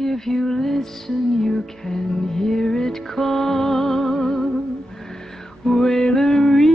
If you listen, you can hear it call. Wailery.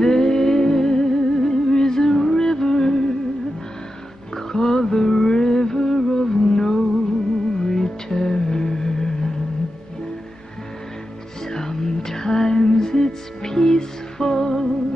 There is a river called the river of no return. Sometimes it's peaceful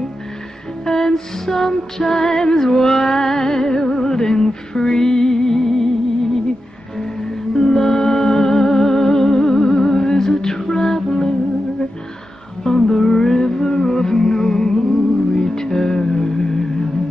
and sometimes wild and free. Love is a traveler on the river of no return.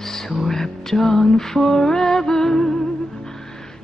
Swept on forever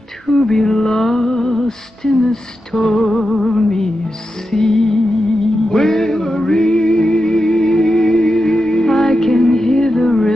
to be lost in the stormy sea.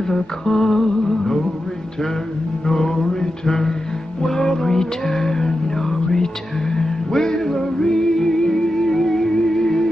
River call. No return, no return. No return, no return.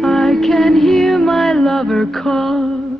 I can hear my lover call.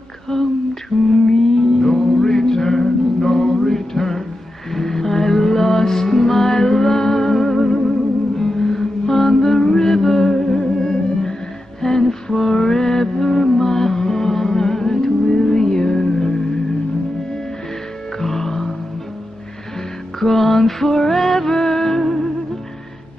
gone forever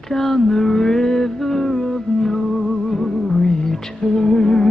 down the river of no return.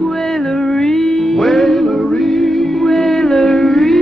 Wailery, Wailery, Wailery.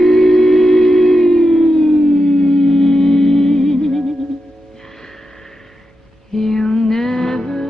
He'll never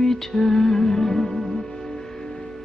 return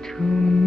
to me.